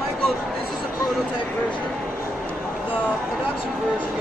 Michael, this is a prototype version. The production version,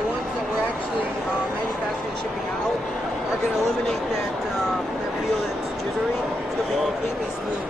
eliminate that, um, that wheel that's jittery. It's going to be completely smooth.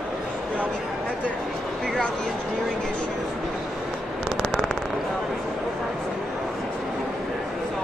You know, we had to figure out the engineering issues. So,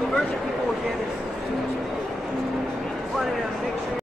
the version people will get is.